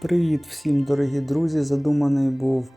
Привіт всім, дорогі друзі! Задуманий був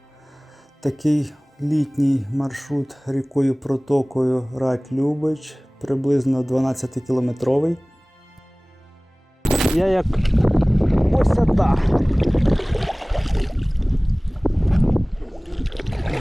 такий літній маршрут рікою протокою Рать Любич, приблизно 12 кілометровий. Я як осята.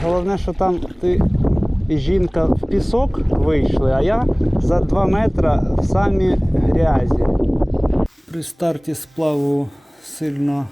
Головне, що там ти і жінка в пісок вийшли, а я за 2 метри в самі грязі. При старті сплаву сильно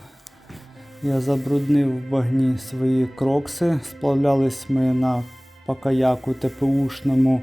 я забруднив в багні свої крокси. Сплавлялись ми на Пакаяку ТПУшному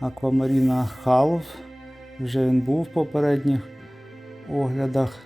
Аквамаріна Халф. Вже він був в попередніх оглядах.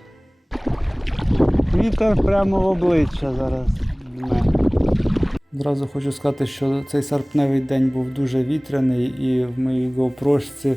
Вітер прямо в обличчя зараз. дме. Зразу хочу сказати, що цей серпневий день був дуже вітряний і в моїй GoPro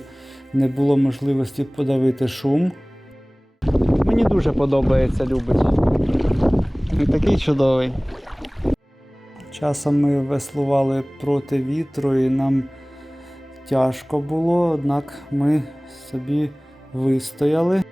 не було можливості подавити шум. Мені дуже подобається любить. Він такий чудовий. Часом ми веслували проти вітру і нам тяжко було, однак ми собі вистояли.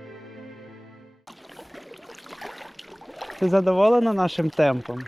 Ти задоволена нашим темпом?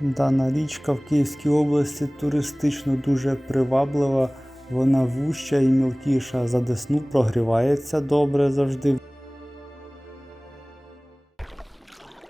Дана річка в Київській області туристично дуже приваблива. Вона вуща і мілкіша за десну, прогрівається добре завжди.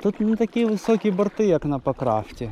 Тут не такі високі борти, як на Покрафті.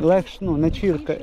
Легш, ну, не чіркає.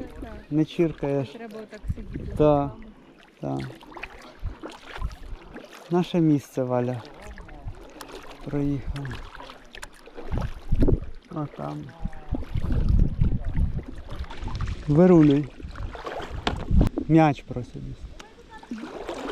Не чіркаєш. Треба отак сидіти. Так, так. Наше місце, Валя. Проїхав. А там. Вирулюй. М'яч просить.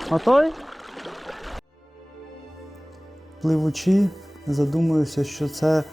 Готовий? Пливучи, задумуюся, що це,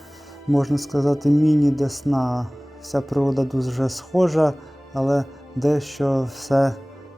можна сказати, міні-десна. Вся природа дуже схожа, але дещо все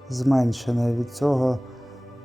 зменшене. Від цього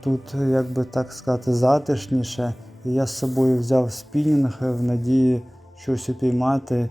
тут, як би так сказати, затишніше. І я з собою взяв спінінг в надії щось упіймати.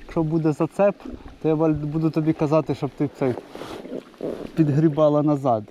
Якщо буде зацеп, то я буду тобі казати, щоб ти цей підгрібала назад,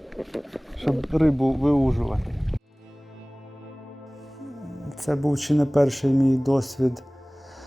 щоб рибу виужувати. Це був чи не перший мій досвід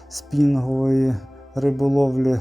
спінгової риболовлі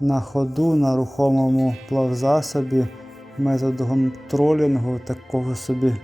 на ходу, на рухомому плавзасобі, методом тролінгу такого собі.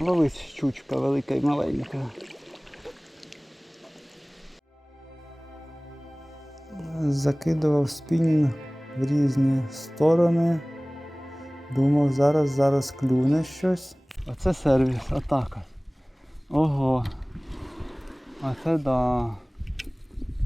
Ловись щучка велика і маленька. Закидував спінінг в різні сторони. Думав, зараз, зараз клюне щось. Оце сервіс, атака. Ого. Оце да.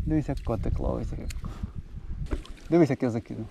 Дивись, як котик ловиться. Дивись, як я закинув.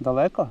Далеко?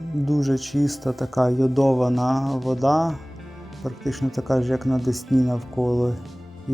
Дуже чиста така йодована вода, практично така ж, як на Десні навколо,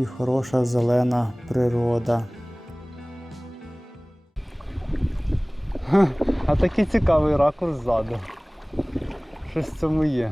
і хороша зелена природа. А такий цікавий ракурс ззаду. Щось в цьому є.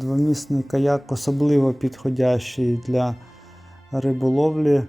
Двомісний каяк особливо підходящий для риболовлі.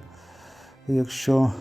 Якщо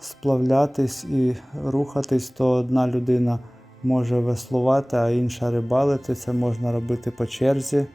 сплавлятись і рухатись, то одна людина може веслувати, а інша рибалити. Це можна робити по черзі.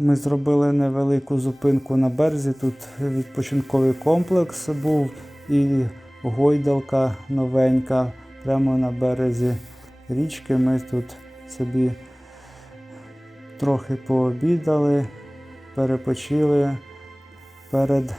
Ми зробили невелику зупинку на березі. Тут відпочинковий комплекс був і гойдалка новенька прямо на березі річки. Ми тут собі трохи пообідали, перепочили перед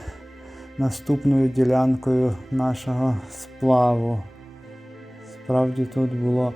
наступною ділянкою нашого сплаву. Справді тут було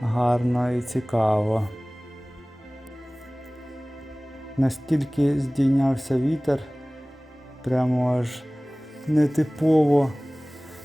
гарно і цікаво. Настільки здійнявся вітер, прямо аж нетипово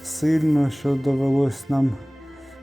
сильно, що довелось нам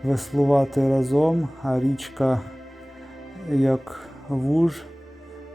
веслувати разом, а річка як вуж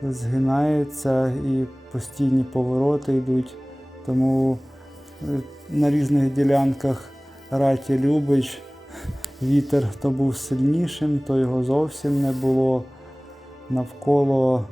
згинається і постійні повороти йдуть. Тому е, на різних ділянках Раті Любич вітер то був сильнішим, то його зовсім не було. Навколо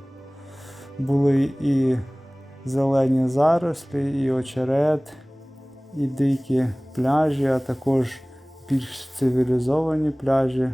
були і зелені зарослі, і очерет, і дикі пляжі, а також більш цивілізовані пляжі.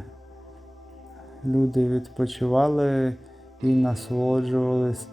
Люди відпочивали і насолоджувались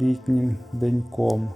літнім деньком.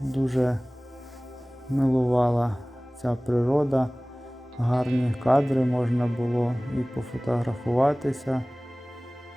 Дуже милувала ця природа, гарні кадри можна було і пофотографуватися,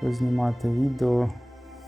познімати відео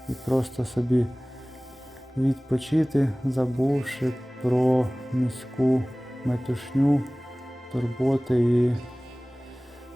і просто собі відпочити, забувши про міську метушню, турботи і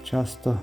часто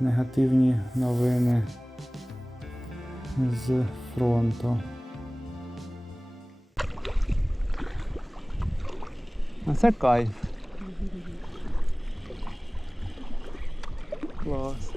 негативні новини з фронту. А це кайф. Клас.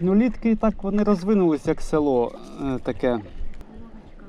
Ну, літки так вони розвинулись як село е, таке.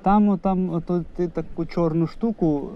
Там, там ото ти таку чорну штуку,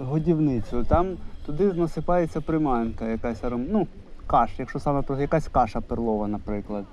годівницю, там туди насипається приманка, якась аром- ну, каш, якщо саме про якась каша перлова, наприклад.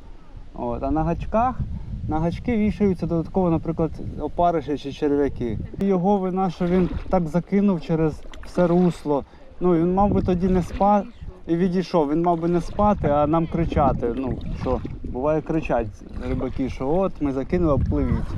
От, а на гачках, на гачки вішаються додатково, наприклад, опариші чи черв'яки. Його вина, що він так закинув через все русло. Ну, він мав би тоді не спати і відійшов. Він мав би не спати, а нам кричати. Ну, що, буває кричать рибаки, що от ми закинули, обпливіть.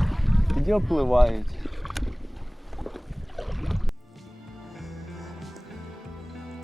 Тоді обпливають.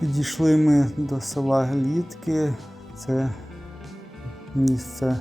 Підійшли ми до села Глітки. Це місце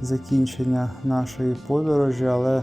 закінчення нашої подорожі, але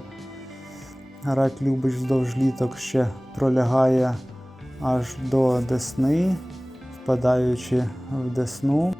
Рак Любич вздовж літок ще пролягає аж до Десни, впадаючи в Десну.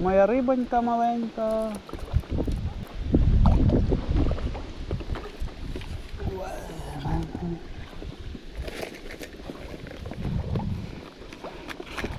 Моя рибонька маленька.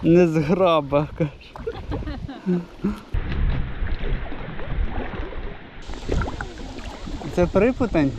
Не зграба, каже. Це припутень?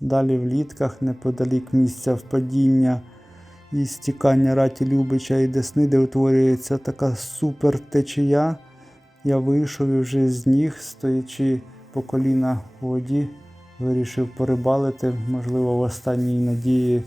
Далі в літках, неподалік місця впадіння і стікання раті Любича і Десни, де утворюється така супер течія. Я вийшов і вже з ніг, стоячи по коліна в воді, вирішив порибалити, можливо, в останній надії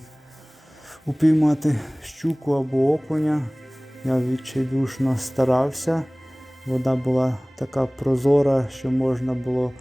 упіймати щуку або окуня. Я відчайдушно старався. Вода була така прозора, що можна було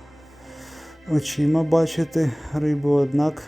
очима бачити рибу, однак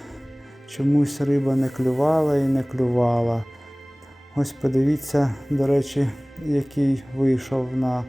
чомусь риба не клювала і не клювала. Ось подивіться, до речі, який вийшов на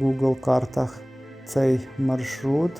Google картах цей маршрут.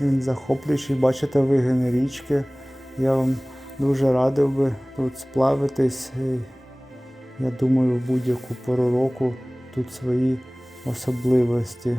Він захоплюючий, бачите вигини річки. Я вам дуже радив би тут сплавитись. Я думаю, в будь-яку пору року тут свої особливості.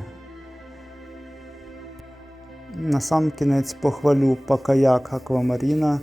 Насамкінець похвалю Пакаяк Аквамаріна.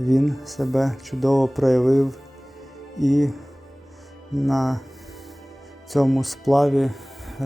Він себе чудово проявив і на цьому сплаві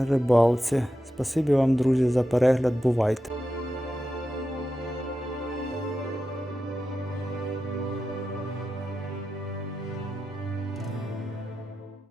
рибалці. Спасибі вам, друзі, за перегляд. Бувайте!